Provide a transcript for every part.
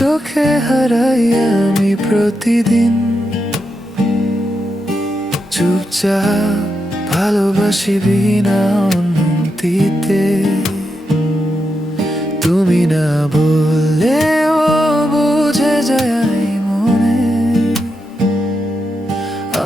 চোখে হারাই আমি প্রতিদিন। চুপচাপ ভালোবাসি বিনা তুমি না বললেও বুঝে যায় মনে।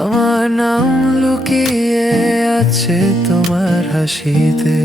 আমার নাম লুকিয়ে আছে তোমার হাসিতে।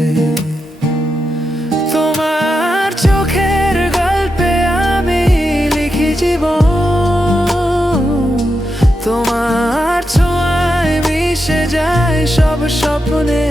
তোমার ছোঁয়ায় মিশে যায় সব স্বপ্নে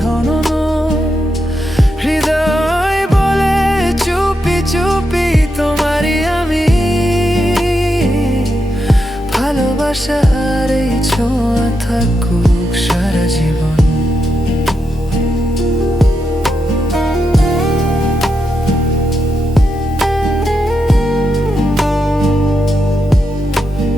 ধনন। হৃদয় বলে চুপি চুপি তোমারই আমি। ভালোবাসার এই ছোঁয়া থাকুক।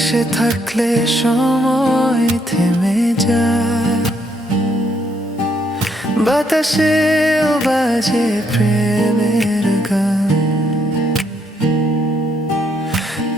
পাশে থাকলে সময় থেমে যায়। বাতাসেও বাজে প্রেমের গান।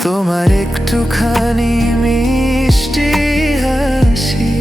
তোমার একটুখানি মিষ্টি হাসি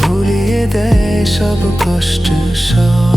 ভুলিয়ে দেয় সব কষ্ট সব।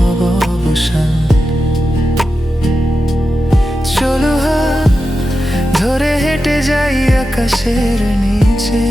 আকাশের নিচে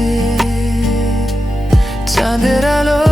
চাঁদের আলো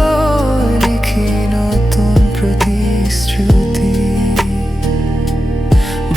লিখি নতুন প্রতিশ্রুতি।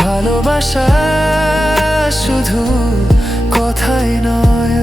ভালোবাসা শুধু কথাই নয়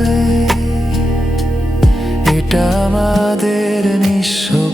এটা আমাদের নিঃস্ব